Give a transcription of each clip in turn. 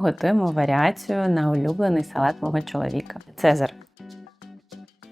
Готуємо варіацію на улюблений салат мого чоловіка. Цезар.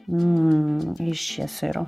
М, І ще сиру.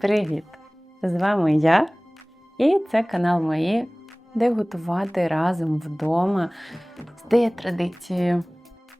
Привіт! З вами я, і це канал мої, де готувати разом вдома стає традицією.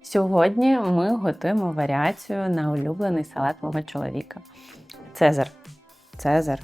Сьогодні ми готуємо варіацію на улюблений салат мого чоловіка. Цезар. Цезар.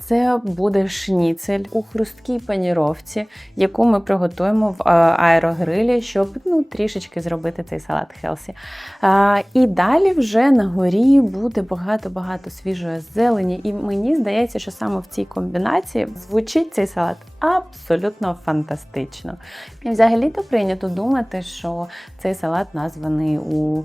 Це буде шніцель у хрусткій паніровці, яку ми приготуємо в е, аерогрилі, щоб ну, трішечки зробити цей салат Хелсі. А, І далі вже на горі буде багато-багато свіжої зелені. І мені здається, що саме в цій комбінації звучить цей салат абсолютно фантастично. І взагалі-то прийнято думати, що цей салат названий у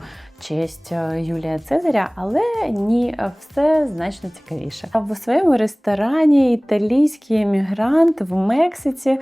честь е, Юлія Цезаря, але ні, е, все значно цікавіше. В своєму ресторані італійський емігрант в Мексиці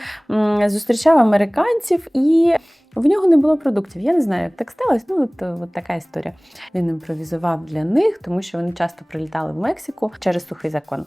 зустрічав американців і. В нього не було продуктів. Я не знаю, як так сталося. Ну, от, от така історія. Він імпровізував для них, тому що вони часто прилітали в Мексику через сухий закон.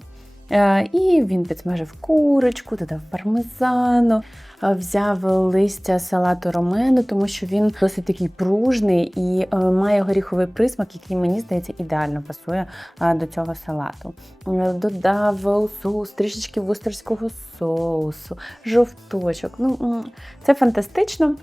Е, І він підсмажив курочку, додав пармезану, взяв листя салату ромену, тому що він досить такий пружний і е, має горіховий присмак, який мені здається ідеально пасує е, до цього салату. Е, Додав у соус трішечки вустерського соусу, жовточок. Ну, це фантастично.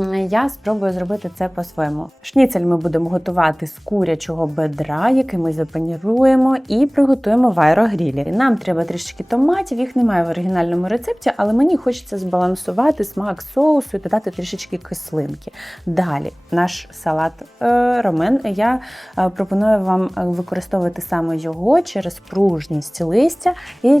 Я спробую зробити це по-своєму. Шніцель ми будемо готувати з курячого бедра, який ми запаніруємо і приготуємо в аерогрілі. Нам треба трішечки томатів, їх немає в оригінальному рецепті, але мені хочеться збалансувати смак соусу і додати трішечки кислинки. Далі наш салат е, ромен. Я е, пропоную вам е, використовувати саме його через пружність листя і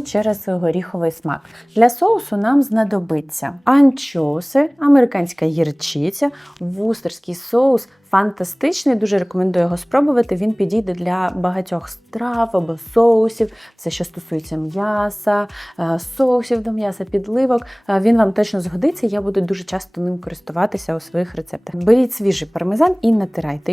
через горіховий смак. Для соусу нам знадобиться анчоуси, американська гірчиця, вустерський соус. Фантастичний, дуже рекомендую його спробувати. Він підійде для багатьох страв або соусів, все, що стосується м'яса, е, соусів до м'яса, підливок. Е, Він вам точно згодиться. Я буду дуже часто ним користуватися у своїх рецептах. Беріть свіжий пармезан і натирайте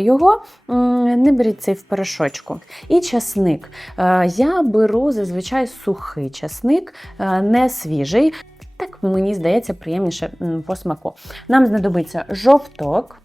його. Не беріть цей в порошочку. І часник. Е, Я беру зазвичай сухий часник, не свіжий. Так мені здається приємніше по смаку. Нам знадобиться жовток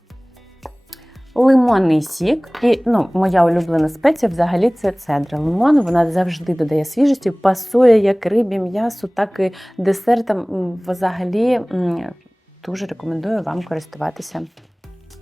лимонний сік. І ну, моя улюблена спеція взагалі це цедра. Лимон вона завжди додає свіжості, пасує як рибі, м'ясу, так і десертам. Взагалі дуже рекомендую вам користуватися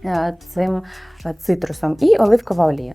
е, цим е, цитрусом і оливкова олія.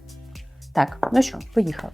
Так, ну що, поїхали.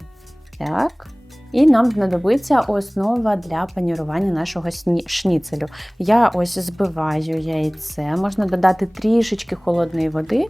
Так. І нам знадобиться основа для панірування нашого шніцелю. Я ось збиваю яйце, можна додати трішечки холодної води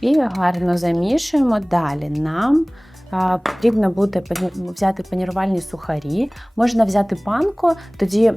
і гарно замішуємо. Далі нам потрібно буде взяти панірувальні сухарі, можна взяти панко, тоді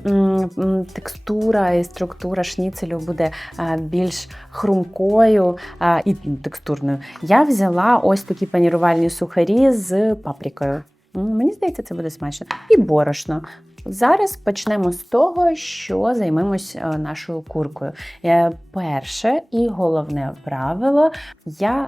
текстура і структура шніцелю буде більш хрумкою і текстурною. Я взяла ось такі панірувальні сухарі з паприкою. Мені здається, це буде смачно. І борошно. Зараз почнемо з того, що займемось е, нашою куркою. Е, Перше і головне правило я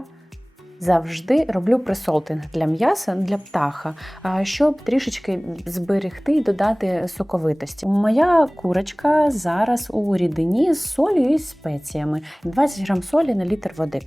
завжди роблю присолтинг для м'яса, для птаха, щоб трішечки зберегти і додати соковитості. Моя курочка зараз у рідині з солью і спеціями. 20 грам солі на літр води.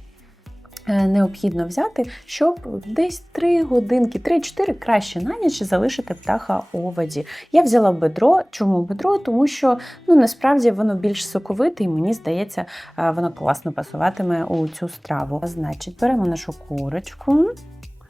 Е, Необхідно взяти, щоб десь 3 годинки, 3-4 краще на ніч залишити птаха у воді. Я взяла бедро. Чому бедро? Тому що ну насправді воно більш соковите, і мені здається, е, воно класно пасуватиме у цю страву. Значить, беремо нашу курочку,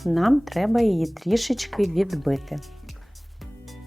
нам треба її трішечки відбити.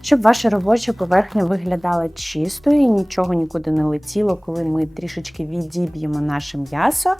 Щоб ваша робоча поверхня виглядала чистою і нічого нікуди не летіло, коли ми трішечки відіб'ємо наше м'ясо,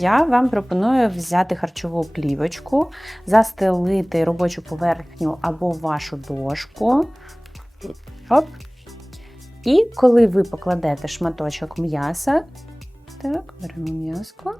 я вам пропоную взяти харчову плівочку, застелити робочу поверхню або вашу дошку. Оп. І коли ви покладете шматочок м'яса, так, беремо м'яско.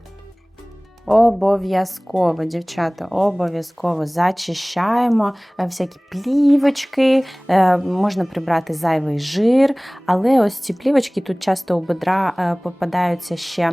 Обов'язково, дівчата, обов'язково зачищаємо е, всякі плівочки, е, можна прибрати зайвий жир, але ось ці плівочки тут часто у бедра е, попадаються ще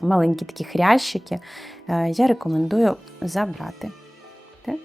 маленькі такі хрящики, я рекомендую забрати. Так.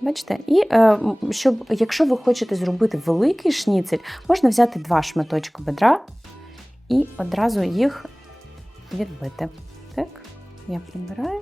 Бачите? І е, щоб, якщо ви хочете зробити великий шніцель, можна взяти два шматочки бедра і одразу їх відбити. Так, я прибираю.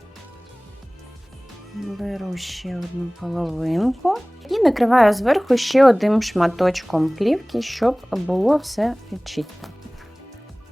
Беру ще одну половинку і накриваю зверху ще одним шматочком плівки, щоб було все чітко.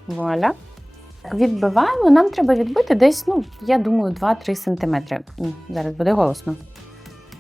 Вуаля. Відбиваємо, нам треба відбити десь, ну, я думаю, 2-3 см. Зараз буде голосно.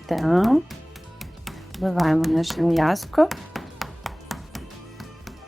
Так. Вбиваємо наше м'яско.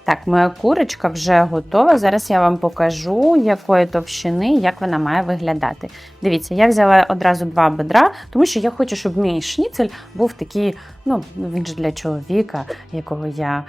Так, моя курочка вже готова. Зараз я вам покажу, якої товщини, як вона має виглядати. Дивіться, я взяла одразу два бедра, тому що я хочу, щоб мій шніцель був такий, ну, він ж для чоловіка, якого я,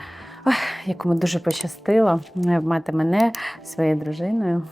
ох, якому дуже пощастило е, мати мене своєю дружиною.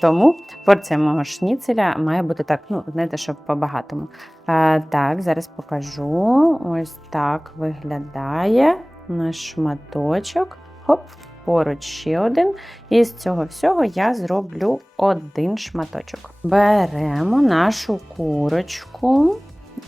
Тому порція мого шніцеля має бути так, ну, знаєте, щоб по-багатому. А, так, зараз покажу. Ось так виглядає наш шматочок. Хоп, поруч ще один. І з цього всього я зроблю один шматочок. Беремо нашу курочку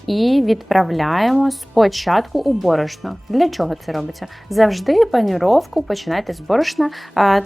і відправляємо спочатку у борошно. Для чого це робиться? Завжди паніровку починайте з борошна.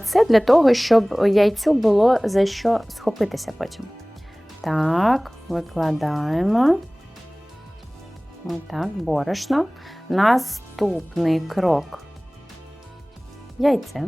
Це для того, щоб яйцю було за що схопитися потім. Так, викладаємо. Отак, борошно. Наступний крок. Яйце.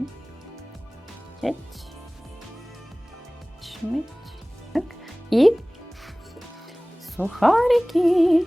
Так. І сухарики.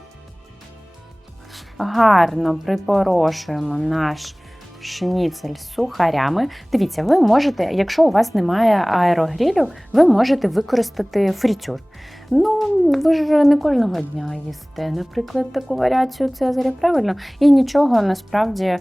Гарно припорошуємо наш шніцель з сухарями. Дивіться, ви можете, якщо у вас немає аерогрілю, ви можете використати фрітюр. Ну, ви ж не кожного дня їсте, наприклад, таку варіацію Цезаря, правильно? І нічого насправді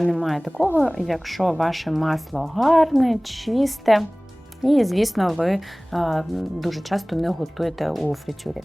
немає такого, якщо ваше масло гарне, чисте. І, звісно, ви дуже часто не готуєте у фритюрі.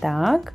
Так.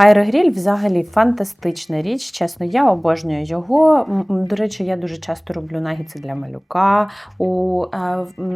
Аерогріль взагалі фантастична річ. Чесно, я обожнюю його. До речі, я дуже часто роблю нагідці для малюка у е,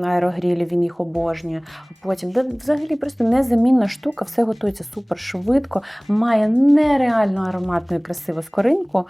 аерогрілі, він їх обожнює. Потім да, взагалі просто незамінна штука, все готується супер швидко, має нереально ароматну і красиву скоринку.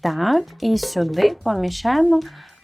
Так, і сюди поміщаємо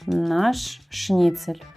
наш шніцель.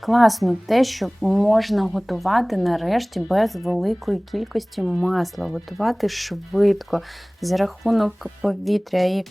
Класно те, що можна готувати нарешті без великої кількості масла, готувати швидко, за рахунок повітря і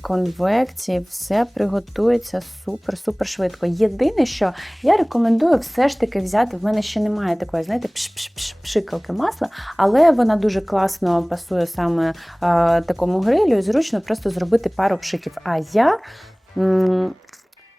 конвекції, все приготується супер-супер швидко. Єдине, що я рекомендую все ж таки взяти, в мене ще немає такої, знаєте, пшикалки масла, але вона дуже класно пасує саме е, такому грилю, і зручно просто зробити пару пшиків. А я. м,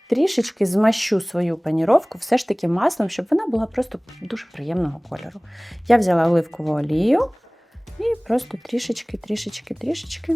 трішечки змащу свою паніровку все ж таки маслом, щоб вона була просто дуже приємного кольору. Я взяла оливкову олію і просто трішечки, трішечки, трішечки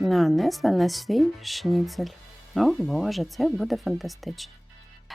нанесла на свій шніцель. О, Боже, це буде фантастично.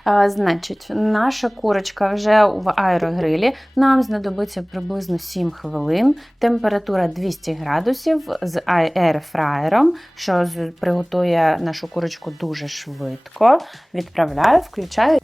Значить, наша курочка вже в аерогрилі. Нам знадобиться приблизно 7 хвилин. Температура 200 градусів з аерфраєром, що приготує нашу курочку дуже швидко. Відправляю, включаю.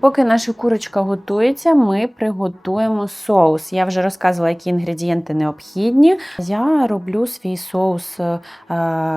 Поки наша курочка готується, ми приготуємо соус. Я вже розказувала, які інгредієнти необхідні. Я роблю свій соус е,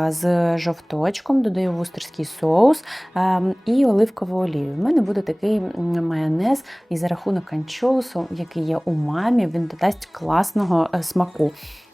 з жовточком, додаю вустерський соус е, і оливкову олію. У мене буде такий майонез, і за рахунок анчоусу, який є у мамі, він додасть класного е, смаку.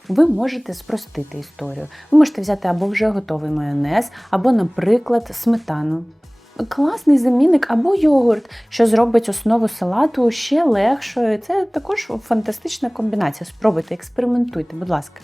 Ви можете спростити історію. Ви можете взяти або вже готовий майонез, або, наприклад, сметану. Класний замінник або йогурт, що зробить основу салату ще легшою. Це також фантастична комбінація. Спробуйте, експериментуйте, будь ласка.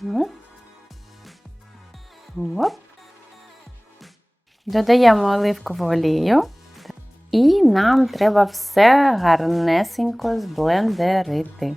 Ну. Оп. Додаємо оливкову олію. І нам треба все гарнесенько зблендерити.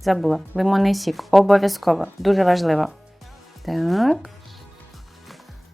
Забула. Лимонний сік. Обов'язково. Дуже важливо. Так.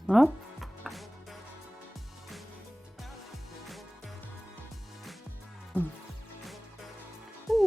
Оп.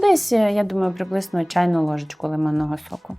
Десь, е, я думаю, приблизно чайну ложечку лимонного соку.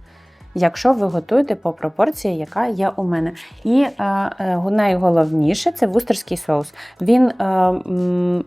Якщо ви готуєте по пропорції, яка є у мене. І е, е, найголовніше це вустерський соус. Він е,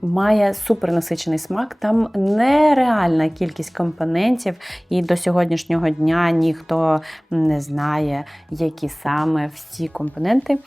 має супернасичений смак, там нереальна кількість компонентів, і до сьогоднішнього дня ніхто не знає, які саме всі компоненти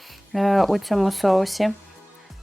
у цьому соусі.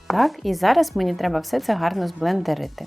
Так, і зараз мені треба все це гарно зблендерити.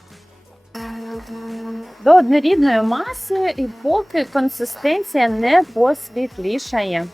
До однорідної маси, і поки консистенція не посвітлішає.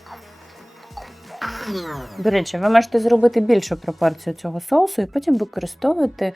До речі, ви можете зробити більшу пропорцію цього соусу і потім використовувати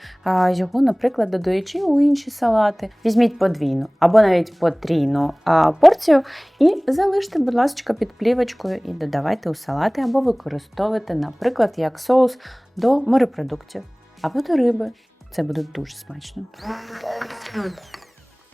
його, наприклад, додаючи у інші салати. Візьміть подвійну або навіть потрійну порцію і залиште, будь ласка, під плівочкою і додавайте у салати, або використовуйте, наприклад, як соус до морепродуктів або до риби. Це буде дуже смачно.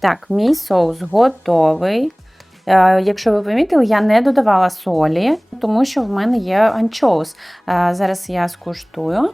Так, мій соус готовий. Е, Якщо ви помітили, я не додавала солі, тому що в мене є анчоус. Е, Зараз я скуштую.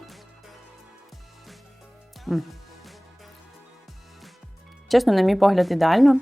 Чесно, на мій погляд, ідеально.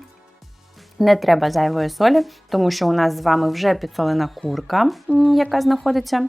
Не треба зайвої солі, тому що у нас з вами вже підсолена курка, яка знаходиться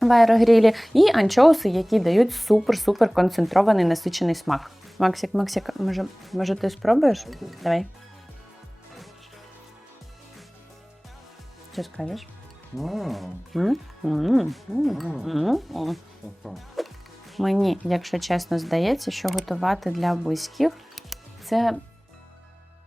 в аерогрілі, і анчоуси, які дають супер-супер концентрований насичений смак. Максик, Максик, може, може ти спробуєш? Давай. Що скажеш? Мені, якщо чесно, здається, що готувати для близьких це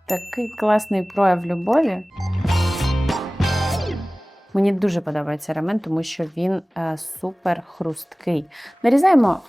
такий класний прояв любові. Мені дуже подобається рамен, тому що він е, супер хрусткий. Нарізаємо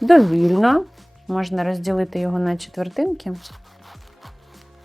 довільно. Можна розділити його на четвертинки.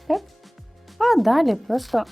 Так. А далі просто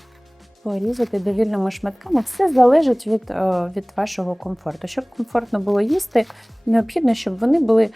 порізати довільними шматками. Все залежить від, е, від вашого комфорту. Щоб комфортно було їсти, необхідно, щоб вони були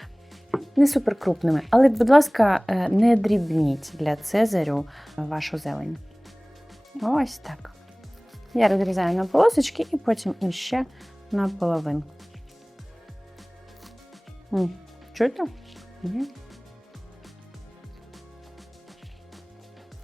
не суперкрупними. Але, будь ласка, е, не дрібніть для цезарю вашу зелень. Ось так. Я розрізаю на полосочки і потім іще на половинку. Чуєте?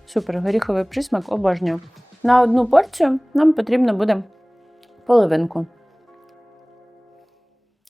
Супер, горіховий присмак обожнюю. На одну порцію нам потрібно буде половинку.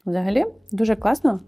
Взагалі, дуже класно.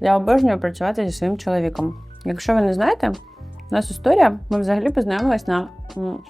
Я обожнюю працювати зі своїм чоловіком. Якщо ви не знаєте, у нас історія, ми взагалі познайомились на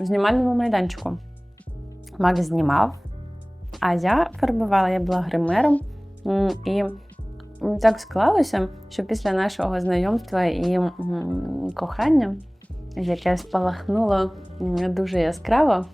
знімальному майданчику. Макс знімав, а я фарбувала, я була гримером. І так склалося, що після нашого знайомства і кохання, яке спалахнуло дуже яскраво,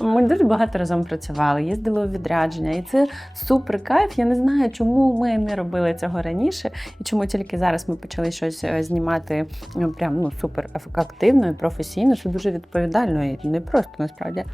ми дуже багато разом працювали, їздили у відрядження, і це супер кайф. Я не знаю, чому ми не робили цього раніше, і чому тільки зараз ми почали щось е, знімати ну, прям ну, супер активно і професійно, що дуже відповідально і не просто насправді.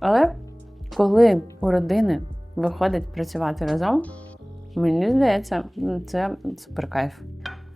Але коли у родини виходить працювати разом, мені здається, це супер кайф.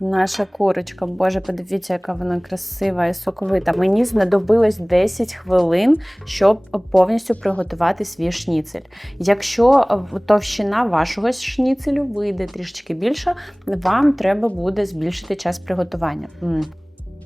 Наша курочка, боже, подивіться, яка вона красива і соковита. Мені знадобилось 10 хвилин, щоб повністю приготувати свій шніцель. Якщо товщина вашого шніцелю вийде трішечки більше, вам треба буде збільшити час приготування.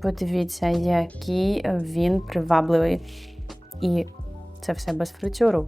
Подивіться, який він привабливий. І це все без фритюру.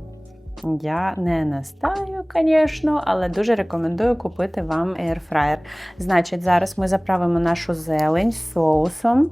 Я не настаю, звісно, але дуже рекомендую купити вам airfryer. Значить, зараз ми заправимо нашу зелень соусом.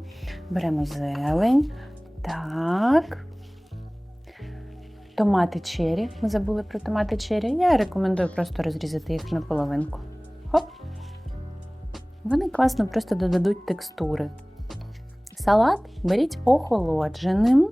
Беремо зелень. Так. Томати чері. Ми забули про томати чері. Я рекомендую просто розрізати їх на половинку. Хоп. Вони класно просто додадуть текстури. Салат беріть охолодженим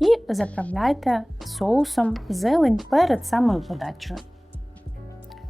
і заправляйте соусом зелень перед самою подачею.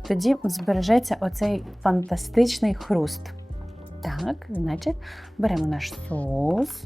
Тоді збережеться оцей фантастичний хруст. Так, значить, беремо наш соус.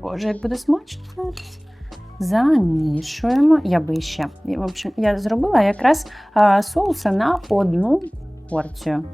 Боже, як буде смачно. Замішуємо. Я би ще. В общем, я зробила якраз соуса на одну порцію.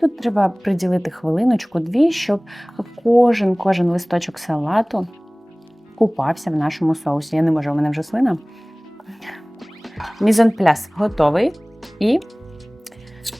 Тут треба приділити хвилиночку-дві, щоб кожен кожен листочок салату, купався в нашому соусі. Я не можу, у мене вже слина. Мізенпляс готовий. І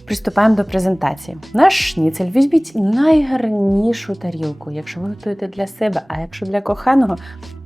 приступаємо до презентації. Наш шніцель візьміть найгарнішу тарілку, якщо ви готуєте для себе, а якщо для коханого,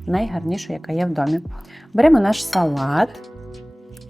найгарнішу, яка є в домі. Беремо наш салат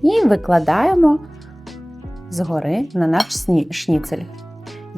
і викладаємо згори на наш шніцель.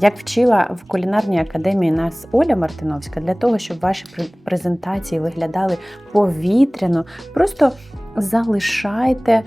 Як вчила в кулінарній академії нас Оля Мартиновська, для того, щоб ваші презентації виглядали повітряно, просто залишайте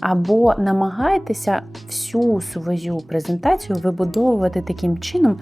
або намагайтеся всю свою презентацію вибудовувати таким чином,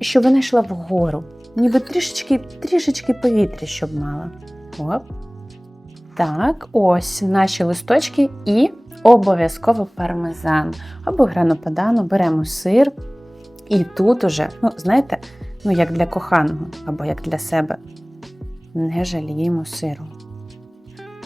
щоб вона йшла вгору. Ніби трішечки, трішечки повітря, щоб мала. Оп. Так, ось наші листочки і обов'язково пармезан або грано падано. Беремо сир. І тут уже, ну, знаєте, ну як для коханого або як для себе, не жаліємо сиру.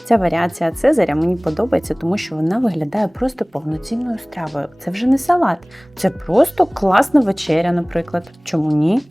Ця варіація Цезаря мені подобається, тому що вона виглядає просто повноцінною стравою. Це вже не салат, це просто класна вечеря, наприклад. Чому ні?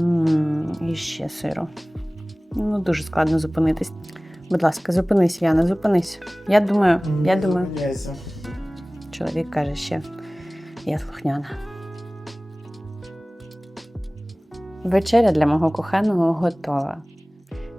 м і ще сиру. Ну, дуже складно зупинитись. Будь ласка, зупинись, Яна, зупинись. Я думаю, я думаю, Зупиняйся. чоловік каже ще, я слухняна. Вечеря для мого коханого готова.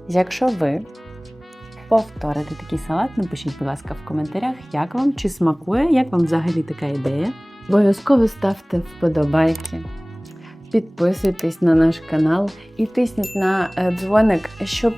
Якщо ви повторите такий салат, напишіть, будь ласка, в коментарях, як вам, чи смакує, як вам взагалі така ідея. Обов'язково ставте вподобайки, підписуйтесь на наш канал і тисніть на е, дзвоник, щоб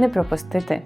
не пропустити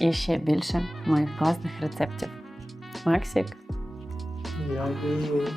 іще більше моїх класних рецептів. Максик, Дякую.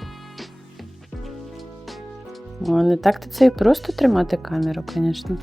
О, не так то це і просто тримати камеру, звісно.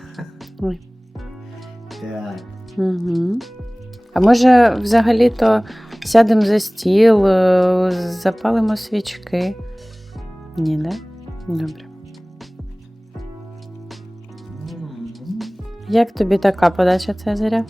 Ой. Так. Угу. А може, взагалі-то сядемо за стіл, е, запалимо свічки. Ні, да? Добре. Як тобі така подача Цезаря?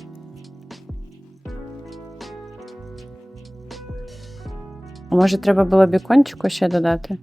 Може, треба було бікончику ще додати?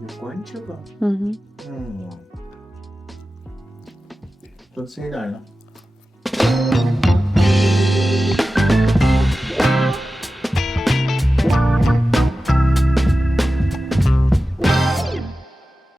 Бікончику? Угу. То це ідеально.